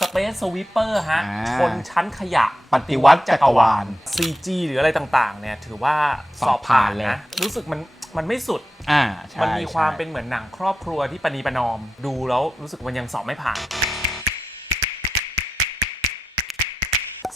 Space Sweeper ฮะ อ่า ชนชั้นขยะ ปฏิวัติจักรวาล CG หรืออะไรต่างๆ เนี่ย ถือว่าสสออบบผ่าผ่านนเลย นะ รู้สึกมันมันไม่สุด อ่าใช่มันมีความใช่เป็นเหมือนหนังครอบครัวที่ปณีประนอม ดูแล้วรู้สึกมันยังสอบไม่ผ่าน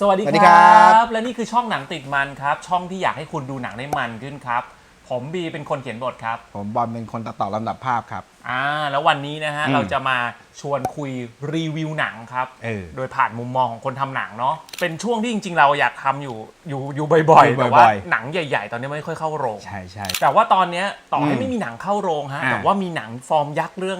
สวัสดีสวัสดีคครัรับ บ และนี่คือช่องหนังติดมันครับ ช่องที่อยากให้คุณดูหนังได้มันขึ้นครับ ผมบีเป็นคนเขียนบทครับ ผมบอลเป็นคนตัดต่อลำดับภาพครับ อ่าแล้ววันนี้นะฮะ อืม เราจะมาชวนคุยรีวิวหนังครับ เออ โดยผ่านมุมมองของคนทำหนังเนาะเป็นช่วงที่จริง ๆ เราอยากทำอยู่อยู่อยู่บ่อย อยู่ ๆ บ่ แต่ อยๆ ว่าหนังใหญ่ ๆ ตอนนี้ไม่ค่อยเข้าโรง ใช่ใช่ แต่ว่าตอนเนี้ยต่อให้ อืม ไม่มีหนังเข้าโรงฮะ อ่า แต่ว่ามีหนังฟอร์มยักษ์เรื่อง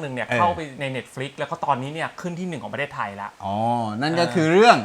หนึ่งเนี่ย เออ เข้าไปใน Netflix แล้วก็ตอนนี้เนี่ยขึ้นที่หนึ่งของประเทศไทยละ อ๋อ นั่นก็คือเรื่อง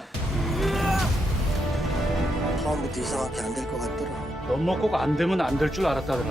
처음부터 이상하게 안 될 것 같더라. 넌 뭐 꼭 안 되면 안 될 줄 알았다더라.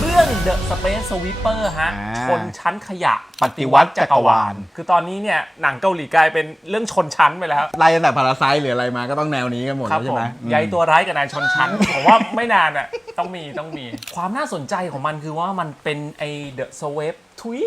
เรื่อง The Space Sweeper ฮะ อ่า ชนชั้นขยะ ปฏิวัติจักรวาล คือตอนนี้เนี่ยหนังเกาหลีกลายเป็นเรื่องชนชั้นไปแล้ว ไล่ตั้งแต่พาราไซหรืออะไรมาก็ต้องแนวนี้กันหมด ครับ แล้วใช่ ผม ไหมอืม ใยตัวร้ายกับนายชนชั้น ผมว่าไม่นานอ่ะ ต้องมีต้องมี ความน่าสนใจของมันคือว่ามันเป็นไอเดอะสว p ทุย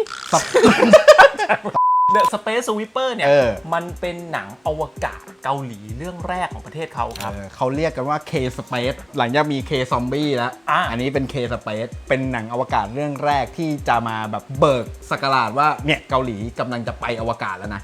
เดอะสเปซสวิปเปอร์เนี่ย เออ มันเป็นหนังอวกาศเกาหลีเรื่องแรกของประเทศเขาครับ เออเขาเรียกกันว่า K Space หลังจากมี K Zombie แล้วอะอันนี้เป็น K Space เป็นหนังอวกาศเรื่องแรกที่จะมาแบบเบิกสกราชว่าเนี่ยเกาหลีกำลังจะไปอวกาศแล้วนะ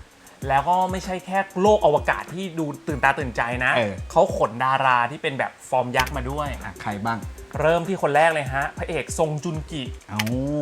แล้วก็ไม่ใช่แค่โลกอวกาศที่ดูตื่นตาตื่นใจนะเออเขาขนดาราที่เป็นแบบฟอร์มยักษ์มาด้วย อะใครบ้างเริ่มที่คนแรกเลยฮะ พระเอกซงจุนกิ เอ้า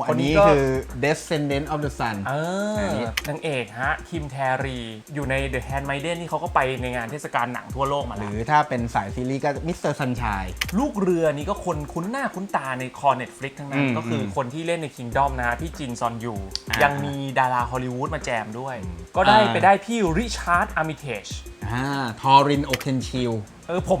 คอันนนี้นี้ก็คือ Descendant of the Sun เอออันนี้นางเอกฮะ คิมแทรี อยู่ใน The Handmaiden ที่เขาก็ไปในงานเทศกาลหนังทั่วโลกมาหแล้รืวอถ้าเป็นสายซีรีส์ก็มิสเตอร์ซันชาย ลูกเรือนี้ก็คนคุ้นหน้าคุ้นตาในคอ Netflix ทั้งนั้นอืมก็คืออมคนที่เล่นใน Kingdom นะฮะพี่จินซอนยู อ่ายัยังมีดาราฮอลลีวูดมาแจมด้วย ก็ได้อ่า ไปได้พี่ริชาร์ดอาร์มิเทจ อ่าทอรินโอเคนชิล เออผม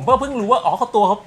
ก็เพิ่งรู้ว่า อ๋อเขาตัวเขา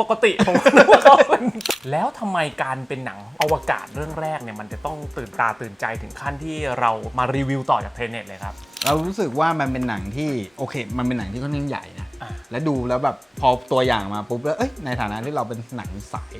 ปกติผมก็นึกว่าเขาเป็นแล้วทำไมการเป็นหนังอวกาศเรื่องแรกเนี่ยมันจะต้องตื่นตาตื่นใจถึงขั้นที่เรามารีวิวต่อจากเทรนเน็ตเลยครับ เรารู้สึกว่ามันเป็นหนังที่โอเค มันเป็นหนังที่ค่อนข้างใหญ่นะ อะและดูแล้วแบบพอตัวอย่างมาปุ๊บแล้วเอ้ยในฐานะที่เราเป็นหนังสาย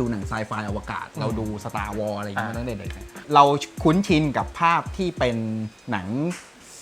ดูหนังไซไฟอวกาศ เราดูสตาร์วอลอะไรอย่างเงี้ยอะมาตั้งแต่เด็กเนี่ยเราคุ้นชินกับภาพที่เป็นหนัง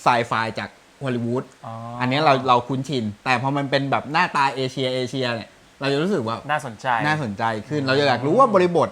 ไซไฟจากฮอลลีวูดอ๋ออัอันเนี้ยเราเราคุ้นชิน แต่พอมันเป็นแบบหน้าตาเอเชียเอเชียเนี่ย เราจะรู้สึกว่าน่าสนใจ น่าสนใจขึ้น เราจะอยากรู้ว่าบริบท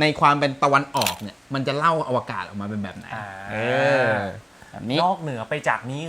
ในความเป็นตะวันออกเนี่ย มันจะเล่าอวกาศออกมาเป็นแบบไหน อ่า เออ แบบนี้ นอกเหนือไปจากนี้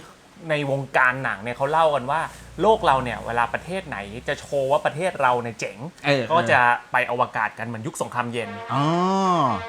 ในวงการหนังเนี่ยเขาเล่ากันว่า โลกเราเนี่ยเวลาประเทศไหนจะโชว์ว่าประเทศเราเนี่ยเจ๋ง เออ ก็จะไปอวกาศกันเหมือนยุคสงครามเย็นอ๋อ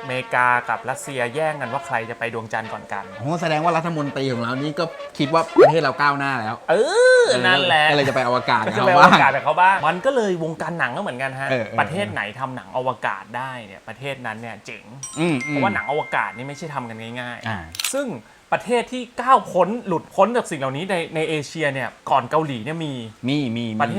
อเมริกากับรัสเซียแย่งกันว่าใครจะไปดวงจันทร์ก่อนกัน โอ้แสดงว่ารัฐมนตรีของเรานี่ก็คิดว่าประเทศเราก้าวหน้าแล้วเออนั่นแหละ ก็เลยจะไปอวกาศก็กับจะเขาไปอวบ้างกาศกับเขาบ้าง มันก็เลยวงการหนังก็เหมือนกันฮะ เออเออ ประเทศไหนทำหนังอวกาศได้เนี่ยประเทศนั้นเนี่ยเจ๋ง อืมเพราะว่าหนังอวกาศนี่ไม่ใช่ทำกันง่ายอ่า ๆ ซึ่ง ประเทศที่ก้าวพ้นหลุดพ้นจากสิ่งเหล่านี้ในในเอเชียเนี่ยก่อนเกาหลีเนี่ยมีมีมีมี ประเท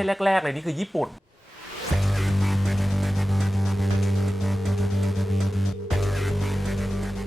ศแรก ๆ เลยนี่คือญี่ปุ่น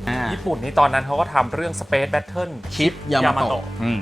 อ่าญี่ปุ่นนี่ตอนนั้นเขาก็ทำเรื่อง Space Battle ชิปยามา Yamato โตะอืม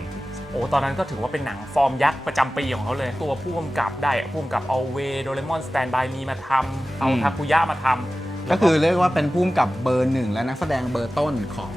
โอ้ตอนนั้นก็ถือว่าเป็นหนังฟอร์มยักษ์ประจำปีของเขาเลย ตัวผู้กำกับได้ผู้กำกับเอาเวโดเรมอนสแตนบายมีมาทำเอาอืม ทาคุยะมาทำ ก็คือเรียกว่าเป็นพุ่มกับเบอร์หนึ่งและนักแสดงเบอร์ต้นของ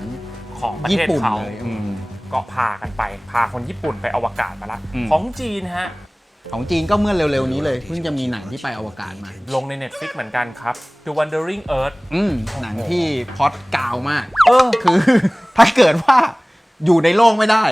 ของประญี่เทศปุ่นเขาเลยอืมก็พากันไป พาคนญี่ปุ่นไปอวกาศมาละอืมของจีนฮะของจีนก็เมื่อเร็วๆนี้เลยเพิ่งจะมีหนังที่ไปอวกาศมา ลงใน Netflix เหมือนกันครับ The Wandering Earth อืมหนังที่พล็อดกาวมาก เออคือ ถ้าเกิดว่าอยู่ในโลกไม่ได้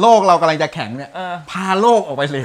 โลกเรากำลังจะแข็งเนี่ยเออพาโลกออกไปเลย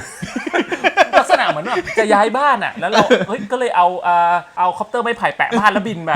ลักษณะเหมือนแบบจะย้ายบ้านอะ แล้วเราเฮ้ยก็เลยเอาเอ่อเอาคอปเตอร์ไม้ไผ่แปะบ้านแล้วบินไป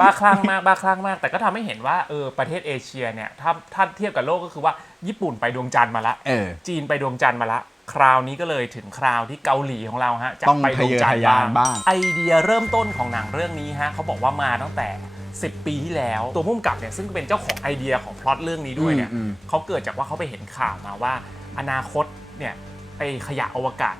บ้าคลั่งมากบ้าคลั่งมาก แต่ก็ทำให้เห็นว่าเออประเทศเอเชียเนี่ยถ้าถ้าเทียบกับโลกก็คือว่าญี่ปุ่นไปดวงจันทร์มาละ เออ จีนไปดวงจันทร์มาละ คราวนี้ก็เลยถึงคราวที่เกาหลีของเราฮะจะต้องไปดวงจันททะร์เยอทะยานบ้าง ไอเดียเริ่มต้นของหนังเรื่องนี้ฮะเขาบอกว่ามาตั้งแต่ 10 ปีที่แล้วตัวมุ่มกับเนี่ยซึ่งเป็นเจ้าของไอเดียของพล็อตเรื่องนี้ด้วยเนี่ยอืมเขาเกิดจากว่าเขาไปเห็นข่าวมาว่า อนาคตเนี่ย ไอขยะอวกาศ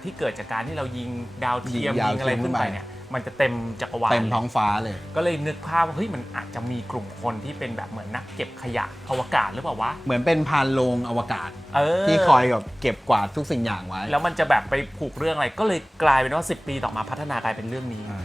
ที่เกิดจากการที่เรายิงดาวเทียมยิงดาวยิงอะไรเทียมขึ้ขึ้นนไปไป เนี่ยมันจะเต็มจักรวาลเต็มท้องฟ้าเลย ก็เลยนึกภาพว่าเฮ้ยมันอาจจะมีกลุ่มคนที่เป็นแบบเหมือนนักเก็บขยะอวกาศหรือเปล่าวะเหมือนเป็นพานโรงอวกาศ เออ ที่คอยแบบเก็บกวาดทุกสิ่งอย่างไว้แล้วมันจะแบบไปผูกเรื่องอะไร ก็เลยกลายเป็นว่า 10 ปีต่อมาพัฒนากลายเป็นเรื่องนี้ อ่า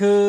คือ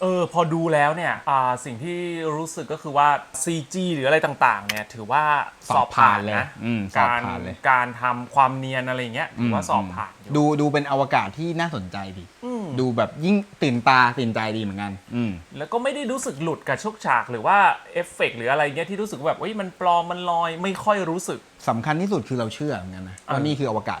เออพอดูแล้วเนี่ยอ่าสิ่งที่รู้สึกก็คือว่า CG หรืออะไรต่างๆ เนี่ยถือว่าสอบผ่านนะอืมสอบการผ่านเลย การทำความเนียนอะไรอย่างเงี้ยถือว่าสอบผ่านอยู่ ดูดูเป็นอวกาศที่น่าสนใจดี อืม ดูแบบยิ่งตื่นตาตื่นใจดีเหมือนกัน อืม แล้วก็ไม่ได้รู้สึกหลุดกับชุกฉากหรือว่าเอฟเฟกต์หรืออะไรเงี้ยที่รู้สึกว่าแบบเฮ้ยมันปลอมมันลอยไม่ค่อยรู้สึก สำคัญที่สุดคือเราเชื่อเหมือนกันนะเออว่านี่คืออวกาศ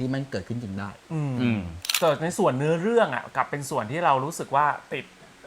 ที่มันเกิดขึ้นจริงได้ อืม แต่ในส่วนเนื้อเรื่องอะกลับเป็นส่วนที่เรารู้สึกว่าติด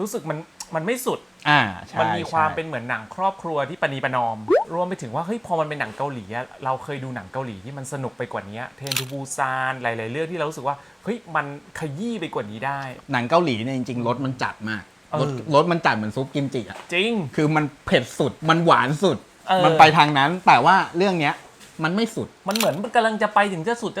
รู้สึกมันมันไม่สุด อ่าใช่มันมีความใช่เป็นเหมือนหนังครอบครัวที่ปณีประนอม รวมไปถึงว่าเฮ้ยพอมันเป็นหนังเกาหลีอะเราเคยดูหนังเกาหลีที่มันสนุกไปกว่านี้เทนทูบูซานหลาย ๆ เรื่องที่เรารู้สึกว่าเฮ้ยมันขยี้ไปกว่านี้ได้ หนังเกาหลีเนี่ยจริงๆรสมันจัดมากเออรสรสมันจัดเหมือนซุปกิมจิอะจริง คือมันเผ็ดสุดมันหวานสุด เออ มันไปทางนั้นแต่ว่าเรื่องเนี้ย มันไม่สุด มันเหมือนมันกำลังจะไปถึงจะสุดจ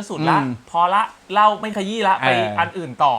ะสุดละอืมพอละเล่าไม่ขยี้ละไปเอออั อันอื่นต่อ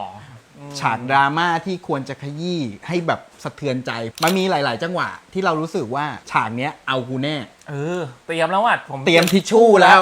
ฉากดราม่าที่ควรจะขยี้ให้แบบสะเทือนใจ มันมีหลาย ๆ จังหวะที่เรารู้สึกว่าฉากเนี้ยเอากูแน่ เออเตรียมแล้วอะผมเตรียมทิชชู่แล้ว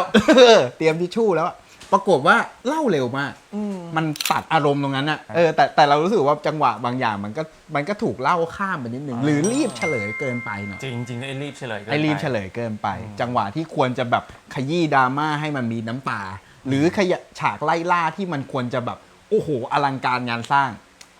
เตรียมทิชชู่แล้วอะ ปรากฏว่าเล่าเร็วมากอืมมันตัดอารมณ์ตรงนั้นอะเออแต่แต่เรารู้สึกว่าจังหวะบางอย่างมันก็มันก็ถูกเล่าข้ามไปนิดนึงหรือรีบเฉลยเกินไปหน่อยจริงจริงๆไอ้รีบเฉลยกินปไอ้รีบเฉลยเกินไป จังหวะที่ควรจะแบบขยี้ดราม่าให้มันมีน้ำตา หรือขยะฉากไล่ล่าที่มันควรจะแบบโอ้โหอลังการงานสร้าง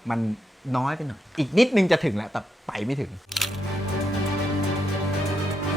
มันน้อยไปหน่อยอีกนิดนึงจะถึงแล้วแต่ไปไม่ถึง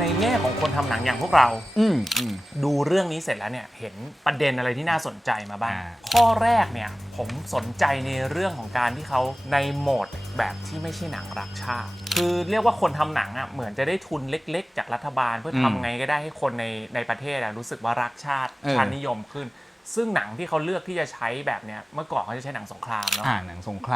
ในแง่ของคนทำหนังอย่างพวกเรา อืมอืม ดูเรื่องนี้เสร็จแล้วเนี่ยเห็นประเด็นอะไรที่น่าสนใจมาบ้าง อ่า ข้อแรกเนี่ยผมสนใจในเรื่องของการที่เขาในโหมดแบบที่ไม่ใช่หนังรักชาติ คือเรียกว่าคนทำหนังอะเหมือนจะได้ทุนเล็ก ๆ จากรัฐบาล เพื่อทำไงก็ได้ให้คนในในประเทศอะรู้สึกว่ารักชาติเออ ชาตินิยมขึ้น ซึ่งหนังที่เขาเลือกที่จะใช้แบบเนี้ยเมื่อก่อนเขาจะใช้หนังสงครามเนาะอ่าหนังสงคร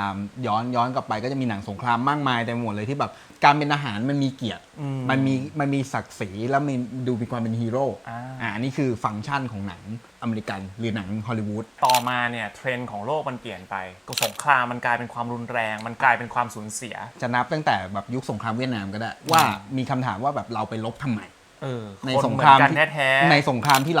าม ย้อนย้อนกลับไปก็จะมีหนังสงครามมากมายแต่หมดเลยที่แบบการเป็นทหารมันมีเกียรติอืมมันมีมันมีศักดิ์ศรีแล้วมันดูมีความเป็นฮีโร่อ่าอ่านี่คือฟังก์ชันของหนังอเมริกัน หรือหนังฮอลลีวูดต่อมาเนี่ยเทรนด์ของโลกมันเปลี่ยนไปสงครามมันกลายเป็นความรุนแรง มันกลายเป็นความสูญเสีย จะนับตั้งแต่แบบยุคสงครามเวียดนามก็ได้ว่ามีคำถามว่าแบบเราไปลบทำไมเออในคนสงเหมืครามอนกันที่แท้ๆในสงครามที่เ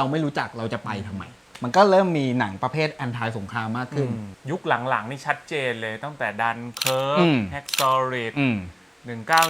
ราไม่รู้จักเราจะไปทำไม มันก็เริ่มมีหนังประเภทแอนตี้สงครามมากขึ้นอืมยุคหลังๆนี่ชัดเจนเลยตั้งแต่ดันเคิร์อืกมแฮกซอริดอืม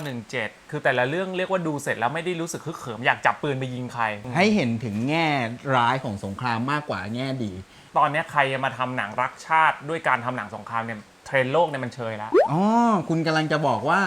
1917คือแต่ละเรื่องเรียกว่าดูเสร็จแล้วไม่ได้รู้สึกฮึกเหิมอยากจับปืนไปยิงใคร ให้เห็นถึงแง่ร้ายของสงครามมากกว่าแง่ดี ตอนเนี้ยใครจะมาทำหนังรักชาติด้วยการทำหนังสงครามเนี่ยเทรนด์โลกเนี่ยมันเชยแล้ว อ๋อ คุณกำลังจะบอกว่า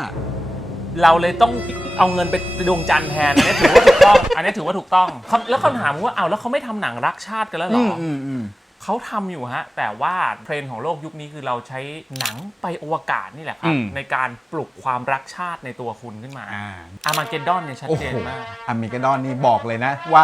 เราเลยต้องเอาเงินไปดวงจันทร์แทนอันนี้ถือว่าถูกต้อง อันนี้ถือว่าถูกต้องคำแล้วคำถามว่าเอาวแล้วเขาไม่ทำหนังรักชาติกันแล้วเหรอือมอืมอืม เขาทำอยู่ฮะ แต่ว่าเทรนด์ของโลกยุคนี้คือเราใช้หนังไปอวกาศนี่แหละครับอืมในการปลุกความรักชาติในตัวคุณขึ้นมา อ่าอามาเกดดอนเนี่ยชัดโอ้เจโหนมาก อเมริกาดอนนี่บอกเลยนะว่า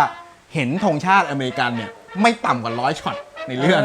เห็นธงชาติอเมริกันเนี่ยไม่ต่ำกว่าร้อยช็อตในเรื่อง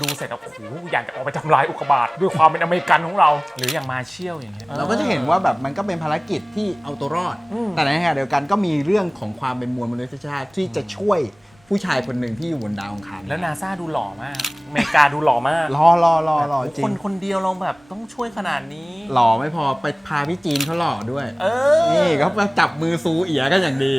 ดูเสร็จแล้วโอ้โหอยากจะออกไปทำลายอุกกาบาตด้วยความเป็นอเมริกันของเรา หรืออย่างมาเชียลอย่างเงี้ยเราก็จะเห็นว่าแบบมันก็เป็นภารกิจที่เอาตัวรอดอืมแต่ในขณะเดียวกันก็มีเรื่องของความเป็นมวลมนุษยชาติที่จะช่วยผู้ชายคนหนึ่งที่อยู่บนดาวอังคารแล้วนาซาดูหล่อมากอเมริกาดูหล่อมากรอรอรอรอจริคงนคนเดียวเราแบบต้องช่วยขนาดนี้หล่อไม่พอไปพาพี่จีนเขาหล่อด้วย เออนี่เขาไปจับมือซูเอียกันอย่างดี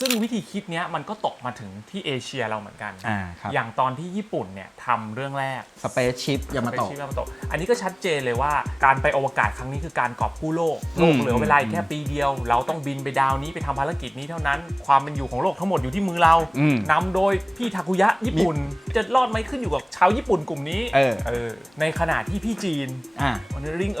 ซึ่งวิธีคิดเนี้ยมันก็ตกมาถึงที่เอเชียเราเหมือนกันอ่าครับอย่างตอนที่ญี่ปุ่นเนี่ยทำเรื่องแรก สเปซชิปยามาเป็นโตะชิยามาโตะอันนี้ก็ชัดเจนเลยว่าการไปอวกาศครั้งนี้คือการกอบกู้โลกอืมโลกเหลือเวลาอีกแค่ปีเดียว เราต้องบินไปดาวนี้ไปทำภารกิจนี้เท่านั้น ความเป็นอยู่ของโลกทั้งหมดอยู่ที่มือเราอืม นำโดยพี่ทาคุยะญี่ปุ่น จะรอดไหมขึ้นอยู่กับชาวญี่ปุ่นกลุ่มนี้เออเออในขณะที่พี่จีนอ่าวันริงเ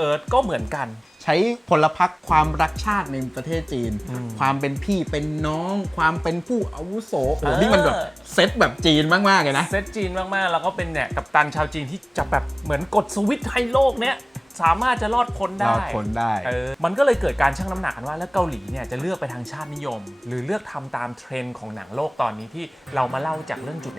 อิร์ธก็เหมือนกัน ใช้พลพรรคความรักชาติในประเทศจีนอืมความเป็นพี่เป็นน้อง ความเป็นผู้อาวุโสโอ้เออนี่มันแบบเซตแบบจีนมากๆเลยนะ เซตจีนมากๆ แล้วก็เป็นเนี่ยกัปตันชาวจีนที่จะแบบเหมือนกดสวิตช์ให้โลกเนี้ยสามารถจะรอดพ้นได้รอดพ้นได้เออมันก็เลยเกิดการชั่งน้ำหนักกันว่า แล้วเกาหลีเนี่ยจะเลือกไปทางชาตินิยม หรือเลือกทำตามเทรนด์ของหนังโลกตอนนี้ที่เรามาเล่าจากเรื่องจุดเ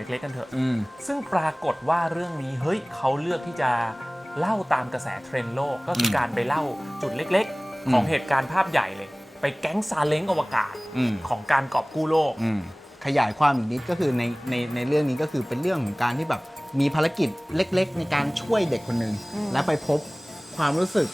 ล็กๆกันเถอะอืมซึ่งปรากฏว่าเรื่องนี้เฮ้ยเขาเลือกที่จะ เล่าตามกระแสเทรนด์โลกก็คืออมการไปเล่าจุดเล็กๆ ของอืมเหตุการณ์ภาพใหญ่เลย ไปแก๊งซาเล้งอวกาศอืมของการกอบกู้โลกอืมขยายความอีกนิดก็คือในในในเรื่องนี้ก็คือเป็นเรื่องของการที่แบบมีภารกิจเล็ก ๆ ในการช่วยเด็กคนหนึ่งอืมและไปพบความรู้สึก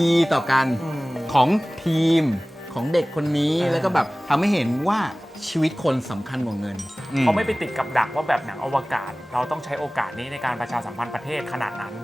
ดีๆ ต่อกันอืมของทีมของเด็กคนนี้เออแล้วก็แบบทำให้เห็นว่าชีวิตคนสำคัญกว่าเงินเขาไม่ไปติดกับดักว่าแบบหนังอวกาศ เราต้องใช้โอกาสนี้ในการประชาสัมพันธ์ประเทศขนาดนั้น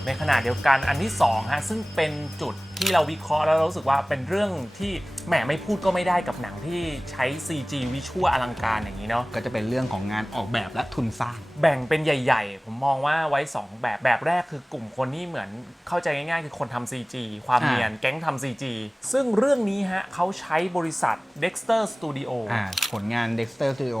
ในขณะเดียวกันอันที่2ฮะซึ่งเป็นจุด ที่เราวิเคราะห์แล้วเรารู้สึกว่าเป็นเรื่องที่แหมไม่พูดก็ไม่ได้กับหนังที่ใช้ CG วิชวลอลังการอย่างนี้เนาะก็จะเป็นเรื่องของงานออกแบบและทุนสร้าง แบ่งเป็นใหญ่ ๆ ผมมองว่าไว้ 2 แบบแบบแรกคือกลุ่มคนที่เหมือนเข้าใจง่ายๆ คือคนทำ CG ความอ่าเนียนแก๊งทำ CG ซึ่งเรื่องนี้ฮะเขาใช้บริษัท Dexter Studio อ่าผลงาน Dexter Studio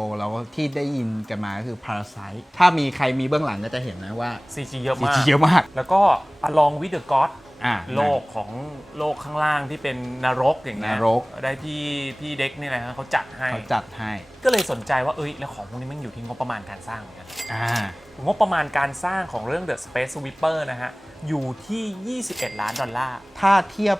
เราที่ได้ยินกันมาก็คือ Parasite ถ้ามีใครมีเบื้องหลังก็จะเห็นนะว่า CG เยอะมาก CG เยอะมาก แล้วก็ Along with the God อ่าโลกของโลกข้างล่างที่เป็นนรกอย่างเงี้ยนรก ได้พี่พี่เด็กนี่แหละฮะเขาจัดให้ เขาจัดให้ ก็เลยสนใจว่าเอ้ยแล้วของพวกนี้มันอยู่ที่งบประมาณการสร้างเหมือนกันอ่างบประมาณการสร้างของเรื่อง The Space Sweeper นะฮะ อยู่ที่ 21 ล้านดอลลาร์ ถ้าเทียบ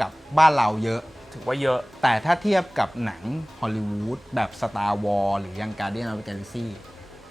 กับบ้านเราเยอะ ถือว่าเยอะ แต่ถ้าเทียบกับหนังฮอลลีวูดแบบ Star Wars หรือยัง Guardian of the Galaxy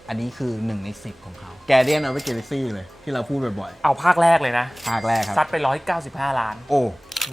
อันนี้คือ 1 ใน 10 ของเขา Guardian of the Galaxy เลย ที่เราพูดบ่อยเอาภาคแรกเลยนะ ๆ ภาคแรกครับซัดไป 195 ล้าน โอ้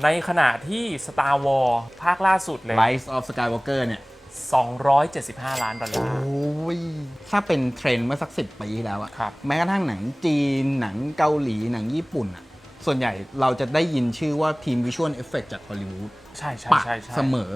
ในขณะที่ Star Wars ภาคล่าสุดเลย Rise of Skywalker เนี่ย 275 ล้านดอลลาโอ้ร์ยถ้าเป็นเทรนด์เมื่อสักสิปีที่แล้วอะครับ แม้กระทั่งหนังจีน หนังเกาหลี หนังญี่ปุ่นอะส่วนใหญ่เราจะได้ยินชื่อว่าทีมวิชวลเอฟเฟกจากฮอลลีวูดใช่ใช่ปะใช่ใช่เสมอ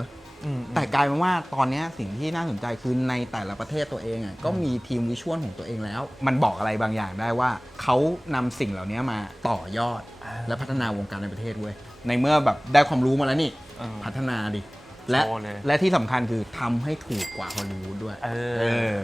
อืม แต่กลายเป็นว่าตอนเนี้ยสิ่งที่น่าสนใจคือในแต่ละประเทศตัวเองอะก็มีทีมวิชวลของตัวเองแล้ว มันบอกอะไรบางอย่างได้ว่าเขานำสิ่งเหล่านี้มาต่อยอดอ่าและพัฒนาวงการในประเทศเว้ยในเมื่อแบบได้ความรู้มาแล้วนี่อืมพัฒนาดิ และโชว์เลย และที่สำคัญคือทำให้ถูกกว่าฮอลลีวูดด้วย เออเออ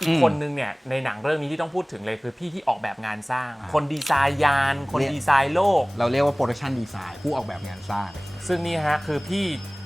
อีกคนนึงเนี่ยในหนังเรื่องนี้ที่ต้องพูดถึงเลยคือพี่ที่ออกแบบงานสร้าง คนดีไซน์ยาน คนเนี่ย ดีไซน์โลก เราเรียกว่าโปรดักชันดีไซน์ผู้ออกแบบงานสร้าง ซึ่งนี่ฮะคือพี่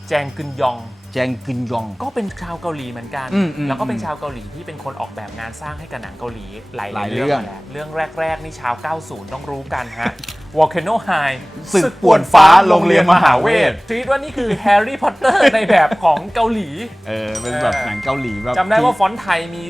แจงกึนยอง แจงกึนยอง ก็เป็นชาวเกาหลีเหมือนกัน อืมอืมแล้วก็เป็นอืมชาวเกาหลีที่เป็นคนออกแบบงานสร้างให้กับหนังเกาหลีหลายหลายเรื่องเรื่องมาแล้วเรื่องแรก ๆ นี่ชาว 90 ต้องรู้กันฮะ Volcano High ศึกป่วนฟ้าโรงเรียนมหาเวทคิดว่านี่คือแฮร์รี่พอตเตอร์ในแบบของเกาหลี เออเป็นแบบหนังเกาหลีแบบจำได้ว่าฟที่อนต์ไทยมี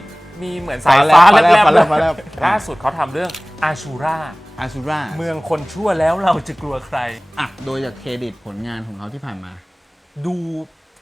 มีเหมือนสายฟ้าฟ้าแลบแลบฟ้าแลบๆฟ้าแลบล่าสุดเขาทำเรื่องอาชูราอาซูราเมืองคนชั่วแล้วเราจะกลัวใคร อะโดยจากเครดิตผลงานของเขาที่ผ่านมา ดู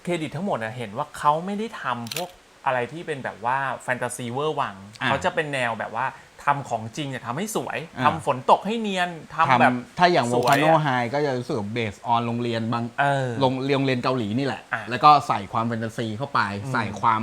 เครดิตทั้งหมดนะเห็นว่าเขาไม่ได้ทำพวกอะไรที่เป็นแบบว่าแฟนตาซีเวอร์วัง อะเขาจะเป็นแนวแบบว่าทำของจริงเนี่ยทำให้สวยอะทำฝนตกให้เนียนทำทำแบบถ้าอย่างสโววยคาโนอะไฮก็จะรู้สึกเบสออนโรงเรียนบางเออ โรงโรงเรียนเกาหลีนี่แหละ อะแล้วก็ใส่ความแฟนตาซีเข้าไป ใส่ความ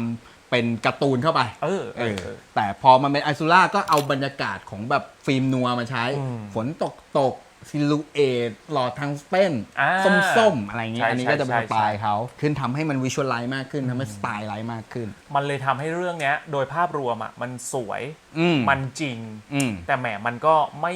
เป็นการ์ตูนเข้าไปเออเอเอออแต่พอมันเป็นไอซูล่าก็เอาบรรยากาศของแบบฟิล์มนัวมาใช้ อืม ฝนตกตก ซิลูเอตหลอดทางสเปนอ่าส้มๆ อะไรเงี้ยใช่อันนี้ก็จะเป็นใช่สไตล์ใช่เขาขึ้นทำให้มันวิชวลไลซ์มากขึ้นทำให้สไตล์ไลซ์มากขึ้น มันเลยทำให้เรื่องเนี้ย โดยภาพรวมอะมันสวยอืม มันจริง อืม แต่แหมมันก็ไม่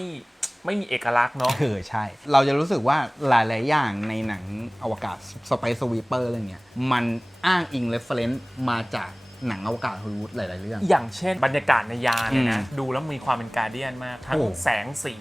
ไม่มีเอกลักษณ์เนาะ เออใช่ เราจะรู้สึกว่าหลาย ๆ อย่างในหนังอวกาศ Space Sweeper เรื่องเนี้ยมันอ้างอิง reference มาจากหนังอวกาศฮอลลีวูดหลาย ๆ เรื่อง อย่างเช่นบรรยากาศในยานเนี่ยนะอืมดูแล้วมีความเป็นการเดียนมาก ทั้งโอ้ แสงสี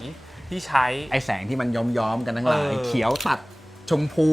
ที่ใช้ ไอแสงที่มันย้อมๆกันทั้งหลายเออ เขียวตัดชมพู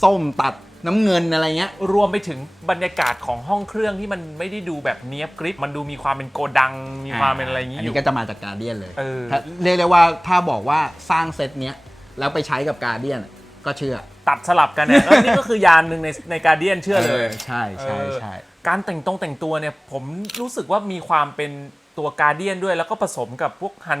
ส้มตัดน้ำเงินอะไรเงี้ย รวมไปถึงบรรยากาศของห้องเครื่องที่มันไม่ได้ดูแบบเนี้ยบกริบมันดูมีความเป็นโกดัง มีความเป็นอะไรอย่างอันี้นอยู่นี้ก็จะมาจากการเดียนเลยเออ ถ้าเรียกได้ว่าถ้าบอกว่าสร้างเซตเนี้ยแล้วไปใช้กับการเดียนก็เชื่อตัดสลับกันเนี่ยแล้วนี่ก็คือยานหนึ่งในในการเดียนเชื่อเลย ใช่ใช่ใช่เออการแต่งตรงแต่งตัวเนี่ยผมรู้สึกว่ามีความเป็น ตัวการเดียนด้วยแล้วก็ผสมกับพวกฮัน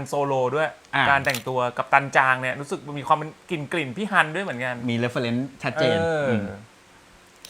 โซโลด้วย อะการแต่งตัวกับตันจางเนี่ยรู้สึกมีความเป็นกลิ่นกลิ่นพี่ฮันด้วยเหมือนกันมี reference ชัดเจนเอออม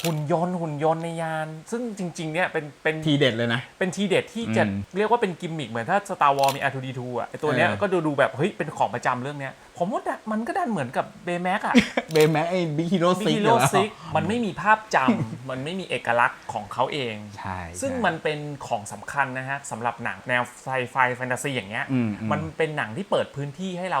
หุ่นยนต์หุ่นยนต์ในยาน ซึ่งจริง ๆ เนี่ยเป็นเป็นทีเด็ดเลยนะ เป็นทีเด็ดที่จะอืมเรียกว่าเป็นกิมมิคเหมือนถ้า Star Wars มี R2D2 อะไอตัวเนี้ยเออ ก็ดูดูแบบเฮ้ยเป็นของประจำเรื่องเนี้ยผมว่ามันก็ดันเหมือนกับเบแม็กอะเบย์แม็กไอ้บิ๊กฮีโร่บิซิกกิโลซิกมันไม่มีภาพจำ มันไม่มีเอกลักษณ์ของเขาเอง ใช่ซึ่งใช่ มันเป็นของสำคัญนะฮะสำหรับหนังแนวไซไฟแฟนตาซีอย่างเงี้ยอืมอืม มันเป็นหนังที่เปิดพื้นที่ให้เรา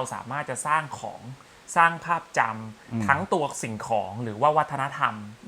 สามารถจะสร้างของสร้างภาพจำทั้งตัวสิ่งของหรือว่าวัฒนธรรมอ่า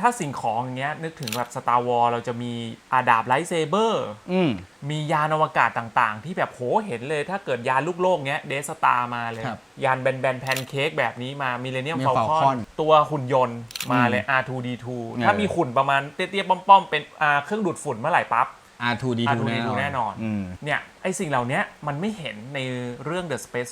ถ้าสิ่งของอย่างเงี้ยนึกถึงแบบ Star Wars เราจะมีอาดาบไลท์เซเบอร์อืมมียานอวกาศต่างๆ ที่แบบโหเห็นเลยถ้าเกิดยานลูกโลกเนี้ยเดสตามาเลย ครับยานแบนๆแพนเค้กแบบนี้มามิเลเนียมเนี่ยฟ a ลคอ Falcon นตัวหุ่นยนต์มาเลย R2D2 เออถ้ามีหุ่นประมาณเตี้ยๆป้อมๆ เป็นอ่าเครื่องดูดฝุ่นเมื่อไหร่ปั๊บ R2D2 R2D2 แน่นอนอืมเนี่ยไอสิ่งเหล่านี้มันไม่เห็นในเรื่อง The Space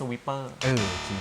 Sweeper เออจริง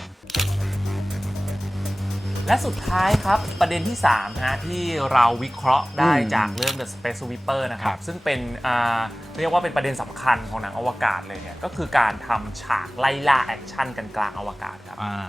และสุดท้ายครับประเด็นที่3ฮะที่เราวิเคราะห์ได้อืมจากเรื่อง The Space Sweeper นะคครัรับบซึ่งเป็นอ่าเรียกว่าเป็นประเด็นสำคัญของหนังอวกาศเลยเนี่ยก็คือการทำฉากไล่ล่าแอคชั่นกันกลางอวกาศครับอ่า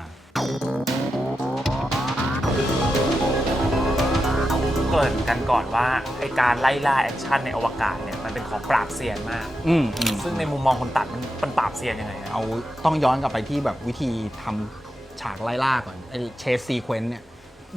เกริ่นกันก่อนว่าไอการไล่ล่าแอคชั่นในอวกาศเนี่ยมันเป็นของปราบเซียนมากอืมอืมซึ่งในมุมมองคนตัดมันมันปราบเซียนยังไงฮะเอาต้องย้อนกลับไปที่แบบวิธีทำ ฉากไล่ล่าก่อนไอ้เชสซีเควนต์เนี่ย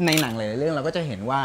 ในหนังหลายๆเรื่องเราก็จะเห็นว่า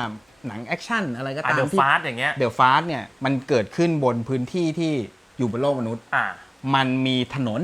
หนังแอคชั่นอะไรก็อะตามเดอะที่ฟาสอย่างเงี้ยเดอะฟาสเนี่ยมันเกิดขึ้นบนพื้นที่ที่อยู่บนโลกมนุษย์ อ่า มันมีถนน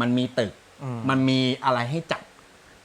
มันมีตึก อืม มันมีอะไรให้จับ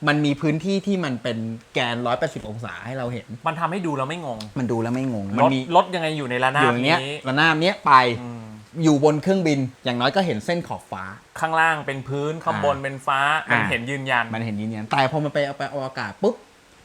มันมีพื้นที่ที่มันเป็นแกน 180 องศาให้เราเห็น มันทำให้ดูแล้วไม่งงมันดูแล้วไม่งงรมันถมีรถยังไงอยู่ในระนาอบยู่อย่างเนี้ยนี้ ระนาบเนี้ยไป อืม อยู่บนเครื่องบินอย่างน้อยก็เห็นเส้นขอบฟ้า ข้างล่างเป็นพื้นข้างบนเป็นฟ้ามันอ่าเห็นยืนยัน มันเห็นยืนยันแต่พอมันไปเอาไปอวกาศปุ๊บ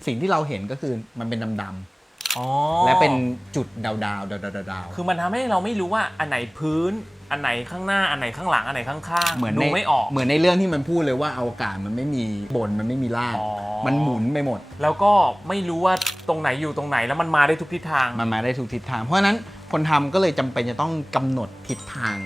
สิ่งที่เราเห็นก็คือมันเป็นดำ อ๋อๆและเป็นจุดดาวๆดาวดาวดาวดาวคือมันทำให้เราไม่รู้ว่าอันไหนพื้น อันไหนข้างหน้า อันไหนข้างหลัง อันไหนข้างๆเหมือนดูในไม่ออก เหมือนในเรื่องที่มันพูดเลยว่าอวกาศมันไม่มีบนมันไม่มีล่าง อ๋อ มันหมุนไปหมด แล้วก็ไม่รู้ว่าตรงไหนอยู่ตรงไหนแล้วมันมาได้ทุกทิศทาง มันมาได้ทุกทิศทาง เพราะฉะนั้นคนทำก็เลยจำเป็นจะต้องกำหนดทิศทาง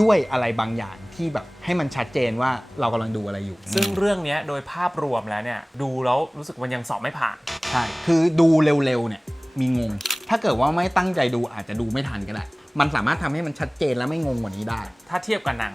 ด้วยอะไรบางอย่างที่แบบให้มันชัดเจนว่าเรากำลังดูอะไรอยู่ซึ่งเรื่องเนี้ยโดยภาพรวมแล้วเนี่ย ดูแล้วรู้สึกมันยังสอบไม่ผ่าน ใช่คือดูเร็วๆเนี่ย มีงง ถ้าเกิดว่าไม่ตั้งใจดูอาจจะดูไม่ทันก็ได้ มันสามารถทำให้มันชัดเจนและไม่งงกว่านี้ได้ ถ้าเทียบกับหนัง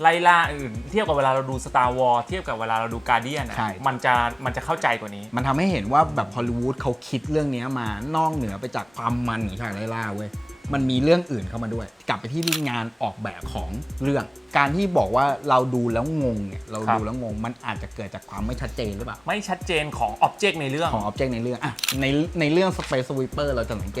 ไล่ล่าอื่น เทียบกับเวลาเราดู Star Wars เทียบกับเวลาเราดู Guardian อะใช่มันจะมันจะเข้าใจกว่านี้ มันทำให้เห็นว่าแบบฮอลลีวูดเขาคิดเรื่องเนี้ยมานอกเหนือไปจากความมันของฉากไล่ล่าเว้ย มันมีเรื่องอื่นเข้ามาด้วย กลับไปที่งานออกแบบของเรื่อง การที่บอกว่าเราดูแล้วงงเนี่ยเราครับดูแล้วงงมันอาจจะเกิดจากความไม่ชัดเจนหรือเปล่าไม่ชัดเจนของ Object ในเรื่อง ของ Object ในเรื่องอะในในเรื่อง Space Sweeper เราจะสังเก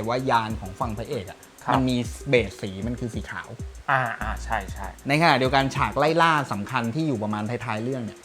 ตว่ายานของฝั่งพระเอกอะครับมันมีเบสสีมันคือสีขาว อ่าอ่าใช่ใช่ในขณะเดียวกันฉากไล่ล่าสำคัญที่อยู่ประมาณท้ายๆเรื่องเนี่ย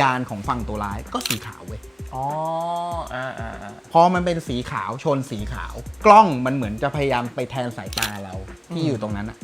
ยานของฝั่งตัวร้ายก็สีขาวเว้ยอ๋ออ่าอ่าอ่า พอมันเป็นสีขาวชนสีขาว กล้องมันเหมือนจะพยายามไปแทนสายตาเราที่อืมอยู่ตรงนั้นอะ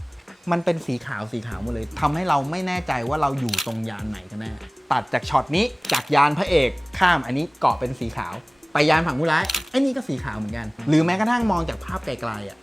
มันเป็นสีขาวสีขาวหมดเลยทำให้เราไม่แน่ใจว่าเราอยู่ตรงยานไหนกันแน่ตัดจากช็อตนี้จากยานพระเอกข้ามอันนี้เกาะเป็นสีขาว ไปยานฝั่งผู้ร้ายไอ้นี่ก็สีขาวเหมือนกัน หรือแม้กระทั่งมองจากภาพไกลๆอะ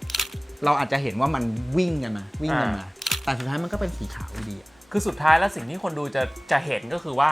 เราอาจจะเห็นว่ามันวิ่งกันมาวิ่งกันมาแต่สุดท้ายมันก็เป็นสีขาวอยู่ดีอะ คือสุดท้ายแล้วสิ่งที่คนดูจะจะเห็นก็คือว่า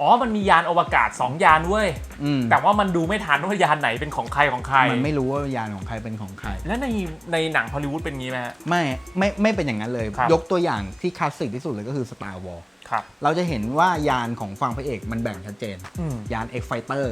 อ๋อ มันมียานอวกาศ 2 ยานเว้ย อืมแต่ว่ามันดูไม่ทันว่ายานไหนเป็นของใครของใคร มันไม่รู้ว่ายานของใครเป็นของใคร แล้วในในหนังฮอลลีวูดเป็นงี้ไหมฮะ ไม่ไม่ไม่เป็นอย่างนั้นเลย ครับ ยกตัวอย่างที่คลาสสิกที่สุดเลยก็คือ Star Wars ครับ เราจะเห็นว่ายานของฝั่งพระเอกมันแบ่งชัดเจน อืม ยาน X Fighter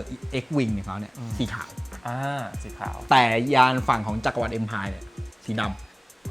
X Wing เนี่ยเขาเนี่ยอืม สีขาว อ่าสีขาว แต่ยานฝั่งของจักรวรรดิ Empire เนี่ยสีด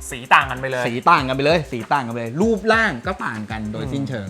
สีต่างกันไปเลยำสีต่างกันไปเลย สีต่างกันไปเลย รูปร่างก็ต่างกันโดยอืม สิ้นเชิง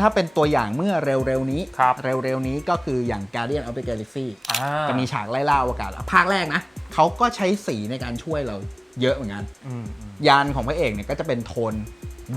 ถ้าเป็นตัวอย่างเมื่อเร็วๆนี้ ครับ เร็วๆนี้ก็คืออย่าง Guardian of the Galaxy อ่าจะมีฉากไล่ล่าอวกาศอะภาคแรกนะเขาก็ใช้สีในการช่วยเราเยอะเหมือนกัน อืมอืมยานของพระเอกเนี่ยก็จะเป็นโทน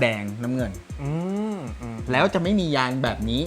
แดงน้ำเงิน อืมอืมแล้วจะไม่มียานแบบนี้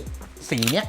สีเนี้ย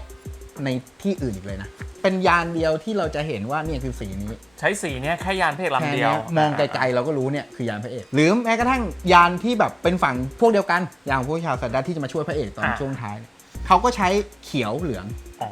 ในที่อื่นอีกเลยนะ เป็นยานเดียวที่เราจะเห็นว่าเนี่ยคือสีนี้ใช้สีเนี้ยแค่ยานเพศลำแค่เดียวเนี้ยมองไกลๆเราก็รู้เนี่ยคือยานพระเอก หรือแม้กระทั่งยานที่แบบเป็นฝั่งพวกเดียวกันอย่างพวกชาวสัตว์ที่จะมาช่วยพระเอกตอนอ่าช่วงท้ายเนี่ยเขาก็ใช้เขียวเหลืองอ๋อ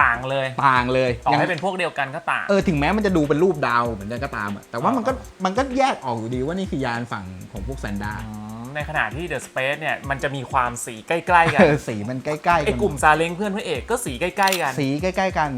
ต่างเลยต่างเลยต่อยังให้เป็นพวกเดียวกันก็ต่าง เออถึงแม้มันจะดูเป็นรูปดาวเหมือนกันก็ตามอะแต่ว่ามันก็อ่ามันก็แยกออกอยู่ดีว่านี่คือยานฝั่งของพวกแซนด้าอืม ในขณะที่ The Space เนี่ยมันจะมีความสีใกล้ๆกันเออสีมันใกล้ๆไอ้กันกลุ่มซาเล้งเพื่อนพระเอกก็สีใกล้ๆกัน สีใกล้ๆกัน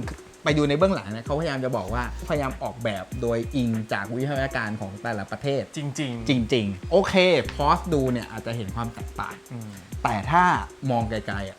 ไปดูในเบื้องหลังเนี่ยเขาพยายามจะบอกว่าพยายามออกแบบโดยอิงจากวิทยาการของแต่ละประเทศ จริงจริง ๆ โอเคพอสดูเนี่ยอาจจะเห็นความแตกต่างๆอืมแต่ถ้ามองไกลๆอะ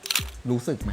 รู้สึกไหม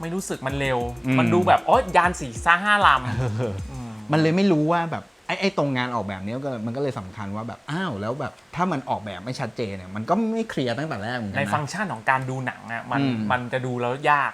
ไม่รู้สึกมันเร็ว อืม มันดูแบบอ๋อยานสีซ่าห้าลำอืมมันเลยไม่รู้ว่าแบบ ไอ้ไอ้ตรงงานออกแบบเนี้ยก็มันก็เลยสำคัญว่าแบบอ้าวแล้วแบบถ้ามันออกแบบไม่ชัดเจนเนี่ยมันก็ไม่เคลียร์ตั้งแต่แรกเหมือนกัในนฟังนะก์ชันของการดูหนังอะมันอืมมันจะดูแล้วยาก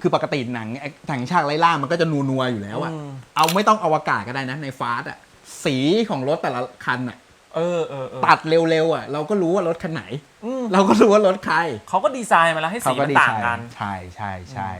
คือปกติหนังไอ้ถังฉากไล่ล่ามันก็จะนัวๆอยู่แล้วอะอืมเอาไม่ต้องอวกาศก็ได้นะในฟาสต์อะสีของรถแต่ละคันอะ เออเออเออตัดเร็วๆอะเราก็รู้ว่ารถคันไหน อืมเราก็รู้ว่ารถใครเขาก็ดีไซน์มาแล้วให้สีมันต่างกัน ใช่ใช่ใช่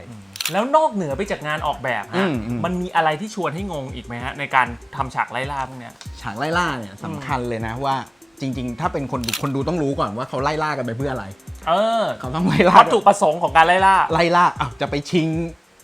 แล้วนอกเหนือไปจากงานออกแบบอืฮะมอืม มันมีอะไรที่ชวนให้งงอีกไหมฮะ ในการทำฉากไล่ล่าพวกเนี้ย ฉากไล่ล่าเนี่ยสำคัญเลยนะว่าจริง ๆ ถ้าเป็นคนดูคนดูต้องรู้ก่อนว่าเขาไล่ล่ากันไปเพื่ออะไร เออเขาต้องไล่ล่าวัตถุประสงค์ของการไล่ล่า ไล่ล่าอ้าวจะไปชิง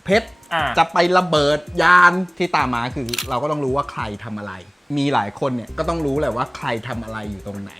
เพชร อ่า จะไประเบิดยานที่ตามมาคือเราก็ต้องรู้ว่าใครทำอะไร มีหลายคนเนี่ยก็ต้องรู้แหละว่าใครทำอะไรอยู่ตรงไหน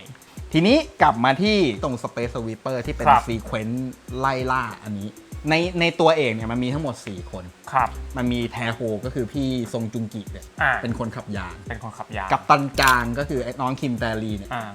ทีนี้กลับมาที่ตรง Space Sweeper ที่เป็นครับ ซีเควนซ์ไล่ล่าอันนี้ ในในตัวเอกเนี่ยมันมีทั้งหมด 4 คน ครับ มันมีแทโฮก็คือพี่ทรงจุงกิเนี่ยอ่า เป็นคนขับยาน เป็นคนขับยานกับตันจางก็คือไอ้น้องคิมแตรีเนี่ยอ่า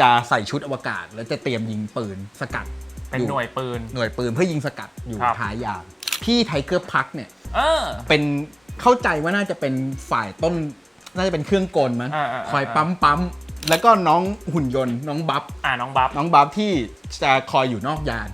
จะใส่ชุดอวกาศ แล้วจะเตรียมยิงปืนสกัดเป็นหน่วยปืน หน่วยปืนเพื่อยิงสกัดอยู่ครับ ท้ายยานพี่ไทเกอร์พักเนี่ย เออ เป็นเข้าใจว่าน่าจะเป็นฝ่ายต้น น่าจะเป็นเครื่องกลมั้งอ่าอ่าอ่า คอยปั๊มปั๊มแล้วก็น้องหุ่นยนต์น้องบัฟอ่าน้องบัฟน้องบัฟที่จะคอยอยู่นอกยาน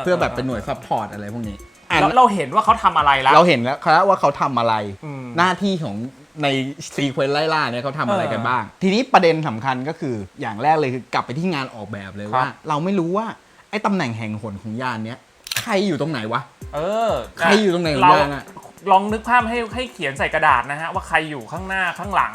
เพื่อแบบเป็นหน่วยซัพพอร์ตอะไรพวกนี้อะแล้วเราเห็นว่าเขาทำอะไรแล้ว เราเห็นแล้วครับว่าเขาทำอะไร อืมหน้าที่ของในซีเควนต์ไล่ล่าเนี่ยเขาทำอะไรกันเออบ้าง ทีนี้ประเด็นสำคัญก็คืออย่างแรกเลยคือกลับไปที่งานออกแบบเลยครับว่าเราไม่รู้ว่าไอ้ตำแหน่งแห่งหนของยานเนี้ยใครอยู่ตรงไหนวะ เออใครอยู่ตรงไหนของเรายานอะ ลองนึกภาพให้ให้เขียนใส่กระดาษนะฮะว่าใครอยู่ข้างหน้าข้างหลัง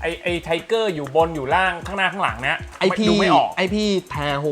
ไอไอไทเกอร์อยู่บนอยู่ล่างข้างหน้าข้างหลังเนี้ยไอพี่ดูไม่ออกไอพี่แทโฮ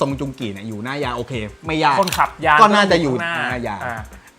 ทรงจุงกีเนี่ยอยู่หน้ายานโอเค ไม่ยากคนขับยานก็น่าจะอยู่ข้งหน้ายานอ่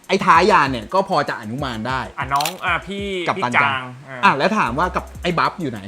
ไอ้ท้ายยานเนี่ยก็พอจะอนุมานได้อะน้องอะพี่กับพี่ตันจาจางงอะอะแล้วถามว่ากับไอ้บัฟอยู่ไหน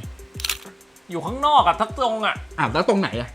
อยู่ข้างนอกอะทักตรงอะอะแล้วตรงไหนอะ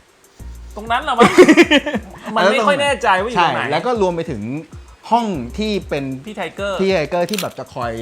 ตรงนั้นเหรอมั้งมันไม่ค่อยแน่ใจว่าอยู่ใช่ตรงไหนแล้วก็รวมไปถึง ห้องที่เป็นพี่ไทเกอร์ที่ไอเกอร์ที่แบบจะคอย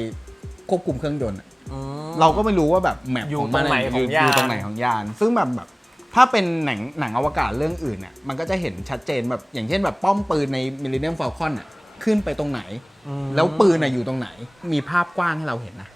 ควบคุมเครื่องยนต์อะอืม เราก็ไม่รู้ว่าแบบแมปอยู่ของมันตรงไหนอะของยู่ยานอยู่ตรงไหนของยาน ซึ่งแบบแบบถ้าเป็นหนังหนังอวกาศเรื่องอื่นเนี่ยมันก็จะเห็นชัดเจนแบบอย่างเช่นแบบป้อมปืนในมิลเลนเนียมฟ l ลคอนอะขึ้นไปตรงไหนอืมแล้วปืนอะอยู่ตรงไหน มีภาพกว้างให้เราเห็นนะ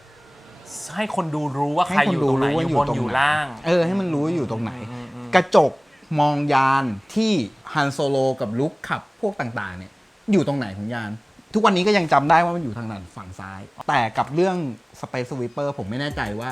ให้คนดูรู้ว่าใครให้อคนยู่ดูตรงไหนรู้ว่าออยู่ยู่บนตรงอยู่ไหนล่าง เออให้มันรู้ว่าอยู่ตรงไหนอืมอืม กระจกมองยานที่ฮันโซโลกับลุคขับพวกต่างๆเนี่ย อยู่ตรงไหนของยาน ทุกวันนี้ก็ยังจำได้ว่ามันอยู่ทางด้านฝั่งซ้าย แต่กับเรื่อง Space Sweeper ผมไม่แน่ใจว่า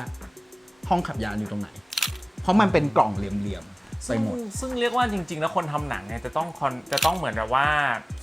ห้องขับยานอยู่ตรงไหน เพราะมันเป็นกล่องเหลี่ยมๆไปซึ่งหมด ซึ่งเรียกว่าจริง ๆ แล้วคนทำหนังเนี่ยจะต้องคอนจะต้องเหมือนแบบว่า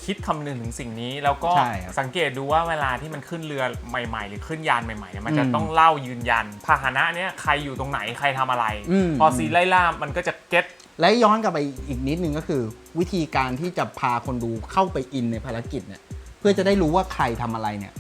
คิดคำนึงถึงสิ่งนี้ แล้วก็ใช่ครับสังเกตดูว่าเวลาที่มันขึ้นเรือใหม่ๆ หรือขึ้นยานใหม่ๆเนี่ยมันจะอืมต้องเล่ายืนยันพาหนะเนี่ยใครอยู่ตรงไหนใครทำอะไรอืมพอซีนไล่ล่ามันก็จะเก็ต และย้อนกลับไปอีกนิดนึงก็คือ วิธีการที่จะพาคนดูเข้าไปอินในภารกิจเนี่ยเพื่อจะได้รู้ว่าใครทำอะไรเนี่ย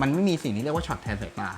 มันไม่มีสิ่งที่เรียกว่าช็อตแทนสายตา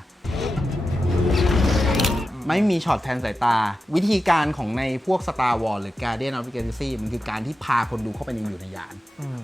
ไม่มีช็อตแทนสายตา วิธีการของในพวก Star Wars หรือ Guardian of the Galaxy มันคือการที่พาคนดูเข้าไปในอยู่ในยาน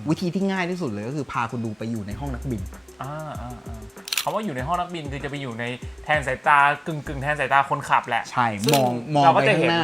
วิธีที่ง่ายที่สุดเลยก็คือพาคนดูไปอยู่ในห้องนักบินอ่าอ่าอ่าคำว่าอยู่ในห้องนักบินคือจะไปอยู่ในแทนสายตากึ่งกึ่งๆแทนสายตาคนขับแหละใช่ซึ่มองมองเราก็ไปจะข้าเห็งนหน้า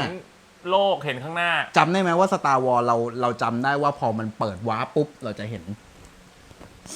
โลกเห็นข้างหน้า จำได้ไหมว่า Star Wars เราเราจำได้ว่าพอมันเปิดวาร์ปปุ๊บ เราจะเห็น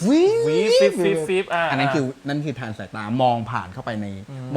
วิวิบฟิบฟิบฟิบอ่าอันนั้นคือนั่นคือทานสายตามองผ่านเข้าไปใน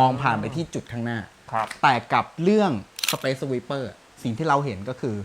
มองผ่านไปที่จุดข้างหน้า ครับ แต่กับเรื่อง Space Sweeper สิ่งที่เราเห็นก็คือ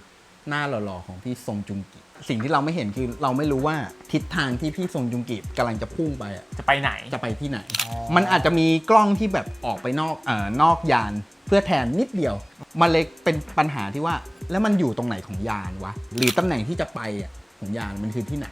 หน้าหล่อๆ ของพี่ทรงจุงกิ สิ่งที่เราไม่เห็นคือเราไม่รู้ว่าทิศทางที่พี่ทรงจุงกิกำลังจะพุ่งไปอะจะไปไหน จะไปที่ไหนอ๋อมันอาจจะมีกล้องที่แบบออกไปนอกเอ่อนอกยานเพื่อแทนนิดเดียว มันเลยเป็นปัญหาที่ว่า แล้วมันอยู่ตรงไหนของยานวะ หรือตำแหน่งที่จะไปอะของยานมันคือที่ไหน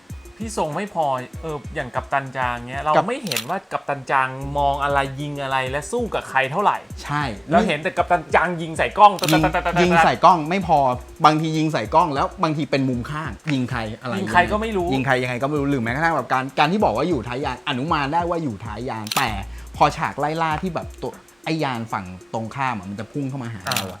พี่ทรงไม่พอเอออย่างกับตันจางเนี้ยเรากับ ไม่เห็นว่ากับตันจางมองอะไรยิงอะไรและสู้กับใครเท่าไหร่ ใช่เราเห็นแต่กับตันจางยิงใส่กล้องยิงตะตะตะตะตะยิงใส่กล้องไม่พอบางทียิงใส่กล้องแล้วบางทีเป็นมุมข้าง ยิงใครอะไรยิงใครก็ไม่รู้ ยิงใครยังไงก็ไม่รู้หรือแม้กระทั่งแบบการการที่บอกว่าอยู่ท้ายยานอนุมานได้ว่าอยู่ท้ายยานแต่พอฉากไล่ล่าที่แบบตัว ไอยานฝั่งตรงข้ามอะมันจะพุ่งเข้ามาหาเราอะ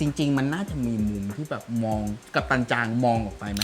จริง ๆ มันน่าจะมีมุมที่แบบมองกับตันจางมองออกไปไหม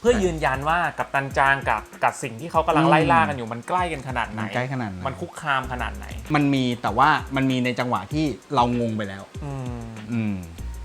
เพื่อยืนยันว่ากับตันจางกับกับสิ่งที่เขากำลังอืมไล่ล่ากันอยู่มันใกล้กันขนาดไหนมันใกล้ขนาดไหน มันคุกคามขนาดไหน มันมีแต่ว่ามันมีในจังหวะที่เรางงไปแล้ว อืม อืม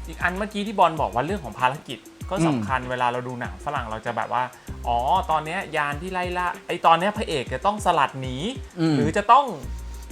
อีกอันเมื่อกี้ที่บอลบอกว่าเรื่องของภารกิจก็สำคัญเวลาเราดูหนังฝรั่งเราจะแบบว่า อ๋อ ตอนเนี้ยยานที่ไล่ล่าไอตอนเนี้ยพระเอกจะต้องสลัดหนีอืม หรือจะต้อง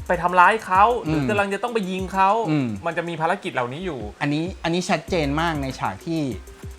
ไปทำร้ายเขาหรืออมกำลังจะต้องไปยิงเขาอืมมันจะมีภารกิจเหล่านี้อยู่ อันนี้อันนี้ชัดเจนมากในฉากที่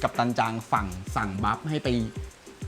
กับตันจางฝั่งสั่งบัฟให้ไป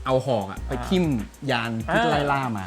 เอาหอกอะไปทิ่มยานที่อ่า ไล่ล่ามา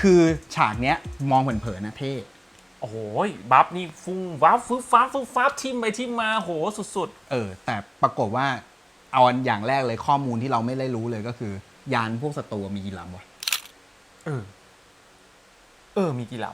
คือฉากเนี้ยมองเผินๆนะเท่โอ้โหบัฟนี่ฟุ้งวับฟึบฟ้าฟึบฟ้าทิมไปทิมมาโหสุด เออ แต่ปรากฏว่าเอาอันอย่างแรกเลยข้อมูลที่เราไม่ได้รู้เลยก็คือ ยานพวกศัตรูมีกี่ลำวะๆ เออ เออมีกี่ล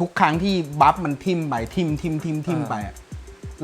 ทุกครั้งที่บัฟมันทิ่มไปทิ่มทิ่มทิ่มทิ่มอ่าไปอะ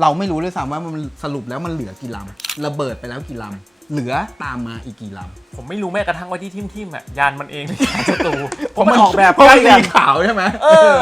เราไม่รู้เลยซ้ำว่ามันสรุปแล้วมันเหลือกี่ลำระเบิดไปแล้วกี่ลำเหลือตามมาอีกกี่ลำ ผมไม่รู้แม้กระทั่งว่าที่ทิมทิมๆอะยานมันเองยานศัตรูเพราะมันออกแบบเพราะใกล้มันกัมีนข่าวใช่ไหมเออ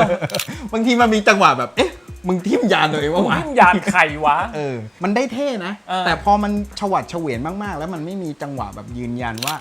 บางทีมันมีจังหวะแบบ เอ๊ะ มึงทิมยานตัวเองมึว่างวะทิมยานใครวะ เออ มันได้เท่นะ เออ แต่พอมันฉวัดเฉวียนมากๆ แล้วมันไม่มีจังหวะแบบยืนยันว่า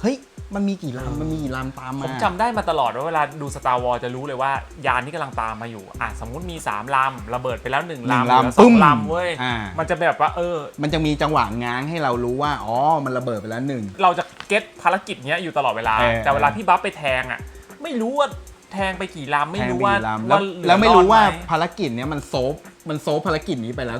เฮ้ย มันมีกี่ลำมันมีกี่ลำตามมาผมจำได้มาตลอดว่าเวลาดูสตาร์วอลจะรู้เลยว่ายานที่กำลังตามมาอยู่อะสมมุติมี 3ลำระเบิดไปแล้ว1หนึ่งลำเหลือลำสปึ้องมลำเว้ยอ่ามันจะแบบว่าเออ มันจะมีจังหวะง้างให้เรารู้ว่า อ๋อ มันระเบิดไปแล้วหนึ่ง เราจะเก็ตภารกิจเนี้ยอยู่ตลอดเวลา เออแต่เวลาพี่บัฟไปแทงอะ ไม่รู้ว่า แทงไปกี่ลำไม่รู้ว่าแทงไปกี่ลำแล้วเหอแล้วไม่รู้ว่าอดไหม ภารกิจเนี้ยมันโซฟมันโซฟภารกิจนี้ไปแล้ว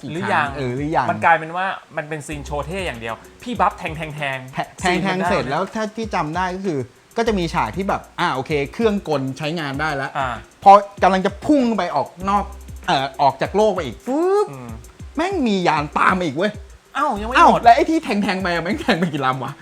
กี่หรือคยัรั้งง เออหรือยังมันกลายเป็นว่ามันเป็นซีนโชว์เท่อย่างเดียว พี่บัฟแทงแทงแทงแทแทงแทงเสร็จแล้วถ้าที่จำได้ก็คือ ก็จะมีฉากที่แบบอ่าโอเค เครื่องกลใช้งานได้แล้ว อ่าพอกำลังจะพุ่งไปออกนอกเอ่อออกจากโลกไปอีกฟึ๊บอืมแม่งมียานตามมาอีกเว้ยเอ้ายังไม่อ้าวหมด แล้วไอ้ที่แทงแทงๆไปอะแม่งแทงไปกี่ลำวะ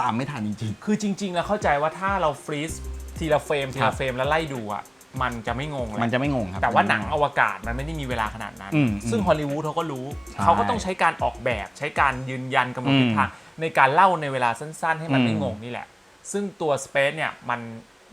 ตามไม่ทันจริง คือจริง ๆ แล้วเข้าใจว่าถ้าเราฟรีซ ทีละเฟรมทีครัละบเฟรมแล้วไล่ดูอะมันจะไม่งงเลๆมันยจะไม่งงครับแต่ว่าหนังอวกาศมันไม่ได้มีเวลาขนาดนั้นอืมซึ่งอืมฮอลลีวูดเขาก็รู้ใช่เขาก็ต้องใช้การออกแบบใช้การยืนยันกำหนดอืมทิศทางในการเล่าในเวลาสั้น ๆ ให้มันอืมไม่งงนี่แหละ ซึ่งตัว Space เนี่ยมัน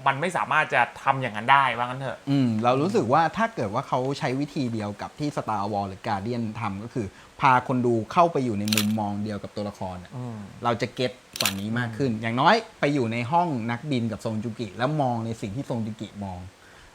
มันไม่สามารถจะทำอย่างนั้นได้ว่างั้นเถอะ อืม เรารู้สึกว่าถ้าเกิดว่าเขาใช้วิธีเดียวกับที่ Star Wars หรือ Guardian ทำก็คือ พาคนดูเข้าไปอยู่ในมุมมองเดียวกับตัวละครอะอืมเราจะเก็ต กว่านี้มากขึ้น อย่างน้อยไปอยู่ในห้องนักบินกับทรงจุกิแล้วมองในสิ่งที่ทรงจุกิมอง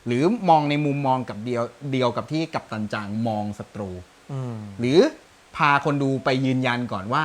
หรือมองในมุมมองกับเดียวเดียวกับที่กัปตันจางมองศัตรูอืมหรือพาคนดูไปยืนยันก่อนว่า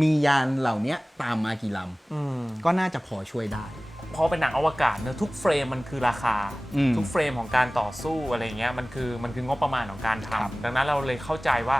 มียานเหล่านี้ตามมากี่ลอืมำก็น่าจะพอช่วยได้พอเป็นหนังอวกาศเนอะทุกเฟรมมันคือราคาอืมทุกเฟรมของการต่อสู้อะไรเงี้ยมันคือมันคืองบประมาณของการครับทำดังนั้นเราเลยเข้าใจว่า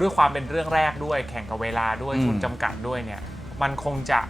ด้วยความเป็นเรื่องแรกด้วยแข่งกับเวลาด้วยอืมทุนจำกัดด้วยเนี่ย มันคงจะ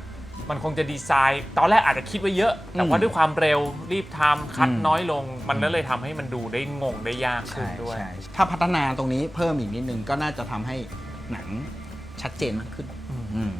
มันคงจะดีไซน์ ตอนแรกอาจจะคิดไว้เยอะ แต่ว่าอืมด้วยความเร็วรีบทำคัดอืมน้อยลง มันก็เลยทำให้มันดูได้งงได้ยากขึ้นด้วย ถ้าพัฒนาตรงนี้เพิ่มอีกนิดนึงก็น่าจะทำให้หนังชัดเจนมากขึ้นอืม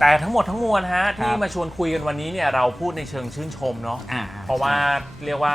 แต่ทั้งหมดทั้งมวลฮะที่ครับมาชวนคุยกันวันนี้เนี่ยเราพูดในเชิงชื่นชมเนาะอ่าเพราะว่าเรียกว่า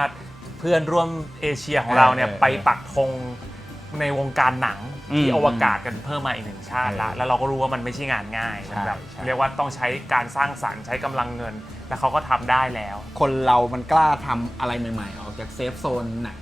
เพื่อนร่วมเอเชียของเราเนี่ยเออเออไปปักธง ในวงการหนังอืมที่อวกาศกันเพิ่มมาอีกหนึ่งชาติละเออแล้วเราก็รู้ว่ามันไม่ใช่งานง่ายใช่มันแบบใช่เรียกว่าต้องใช้การสร้างสรรค์ใช้กำลังเงิน แล้วเขาก็ทำได้แล้ว คนเรามันกล้าทำอะไรใหม่ๆ ออกจากเซฟโซนหนัง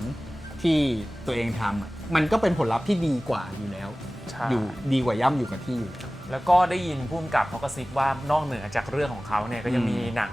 ที่ตัวเองทำอะมันก็เป็นผลลัพธ์ที่ดีกว่าอยู่แล้วใช่อยู่ดีกว่าย่ำอยู่กับที่อยู่แล้วก็ได้ยินพุ่มกับเขาก็ซิบว่านอกเหนือจากเรื่องของเขาเนี่ยก็ยังอืมมีหนัง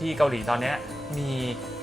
ที่เกาหลีตอนเนี้ยมี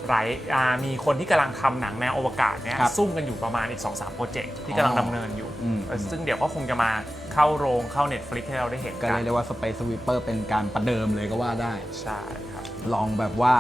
หลายอ่ามีคนที่กำลังทำหนังแนวอวกาศเนี่ยครับซุ่มกันอยู่ประมาณอีก2อสโปรเจกต์ที่กำลังอ๋อดำเนินอยู่อืม เออซึ่งเดี๋ยวก็คงจะมาเข้าโรงเข้า Netflix ให้เราได้เห็นก็กัเลยนเรียกว่า Space Sweeper เป็นการประเดิมเลยก็ว่าได้ ใช่ครับ ลองแบบว่า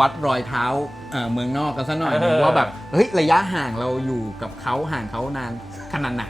วัดรอยเท้าเอ่อเมืองนอกกันซะหน่อยหนึงเออ ว่าแบบ เฮ้ย ระยะห่างเราอยู่กับเขาห่างเขานานขนาดไหน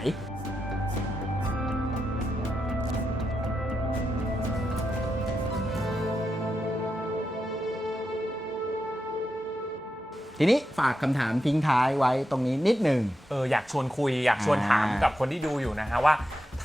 ทีนี้ฝากคำถามทิ้งท้ายไว้ตรงนี้นิดหนึ่ง เอออยากชวนคุยอยากชวนถามอ่ากักับคนที่ดูอยู่นะฮะว่า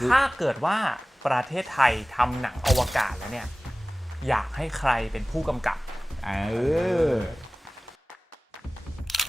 ถ้าเกิดว่าประเทศไทยทำหนังอวกาศแล้วเนี่ยอยากให้ใครเป็นผู้กำกับ เออ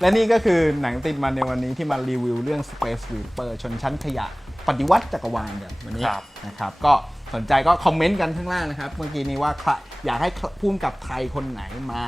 และนี่ก็คือหนังติดมันในวันนี้ที่มารีวิวเรื่อง Space Sweeper ชนชั้นขยะ ปฏิวัติจักรวาลกันวันนี้ครับ นะครับ ก็สนใจก็คอมเมนต์กันข้างล่างนะครับ เมื่อกี้นี้ว่าใครอยากให้พุ่มกับไทยคนไหนมา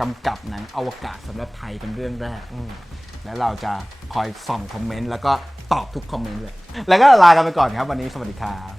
กำกับหนังอวกาศสำหรับไทยเป็นเรื่องแรกอืมแล้วเราจะคอยส่องคอมเมนต์แล้วก็ตอบทุกคอมเมนต์เลย แล้วก็ลากันไปก่อนครับ วันนี้สวัสดีครับ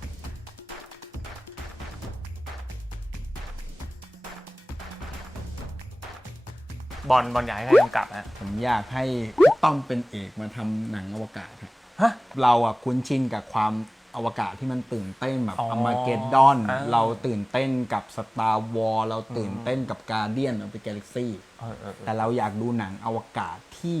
บอลบอลอยากให้ใครกำกับฮะ ผมอยากให้พี่ต้อมเป็นเอกมาทำหนังอวกาศครับฮะ เราอะคุ้นชินกับความ อวกาศที่มันตื่นเต้นแบบอ๋ออมาเกดดอน อ่า เราตื่นเต้นกับสตาร์วอลเราตื่นเต้นกับการเดียนออฟเดอะกาแล็กซี่เออเออเอแต่อเราอยากดูหนังอวกาศที่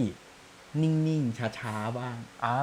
นิ่งๆ ช้าๆ บ้าง อ่า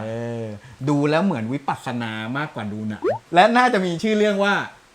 เออดูแล้วเหมือนวิปัสสนามากกว่าดูหนังและน่าจะมีชื่อเรื่องว่า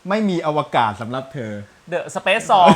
ไม่มีอวกาศสำหรับเธอ เดอะสเปซซอง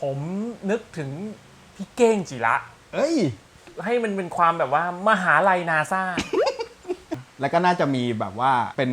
ผมนึกถึงพี่เก้งจิระ เอ้ย ให้มันเป็นความแบบว่ามหาลัยนาซา แล้วก็น่าจะมีแบบว่าเป็น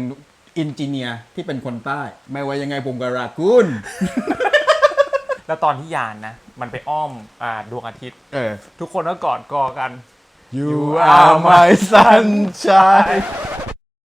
อินจิเนียร์ที่เป็นคนใต้ ไม่ว่ายังไงผมก็รักคุณแล้วตอนที่ยานนะ มันไปอ้อมอ่าดวงอาทิตย์ เออ ทุกคนก็กอดกอกัน You are my sunshine